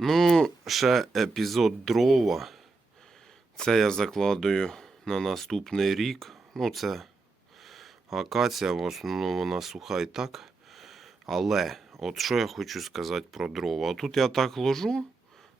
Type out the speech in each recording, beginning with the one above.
Ну, ще епізод дрова. Це я закладую на наступний рік. Ну, це акація, в основному вона суха і так. Але, от що я хочу сказати про дрова. Отут я так ложу,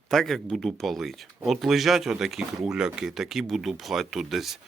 так як буду палити. От лежать отакі кругляки, такі буду пхати тут десь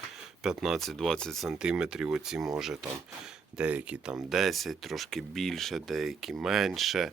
15-20 сантиметрів. Оці може там деякі там 10, трошки більше, деякі менше.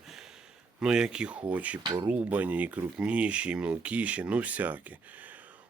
Ну, які хоч, порубані, і крупніші, і мілкіші, ну всякі.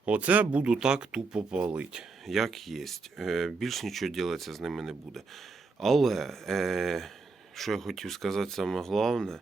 Оце буду так тупо палить, як є. Е, більш нічого ділиться з ними не буде. Але, е, що я хотів сказати саме головне,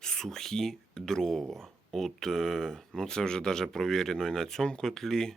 сухі дрова. От, е, ну це вже навіть провірено і на цьому котлі,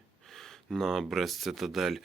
на Брест Цитадель.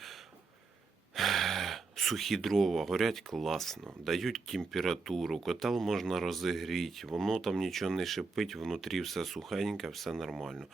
Сухі дрова горять класно, дають температуру, котел можна розігріти, воно там нічого не шипить, внутрі все сухеньке, все нормально.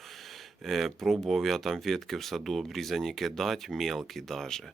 Е, пробував я там ветки в саду обрізані кидати, мелкі даже.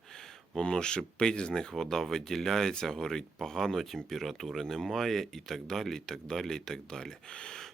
Воно шипить, з них вода виділяється, горить погано, температури немає і так далі, і так далі, і так далі.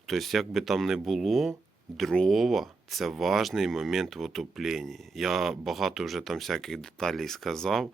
Тобто, як би там не було, дрова це важний момент в отопленні. Я багато вже там всяких деталей сказав,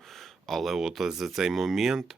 але от за цей момент,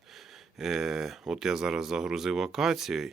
е, от я зараз загрузив акацією,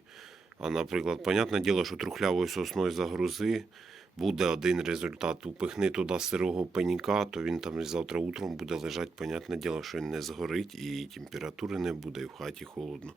а, наприклад, понятне діло, що трухлявою сосною загрузи, буде один результат. Упихни туди сирого пеніка, то він там завтра утром буде лежати, понятне діло, що він не згорить, і температури не буде, і в хаті холодно.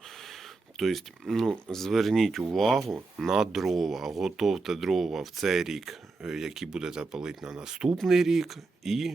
Тобто, ну, зверніть увагу на дрова, готовте дрова в цей рік, е, які будете палити на наступний рік, і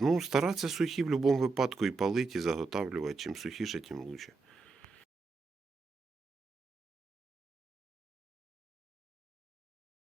ну, старатися сухі в будь-якому випадку і палити, і заготавлювати. Чим сухіше, тим краще.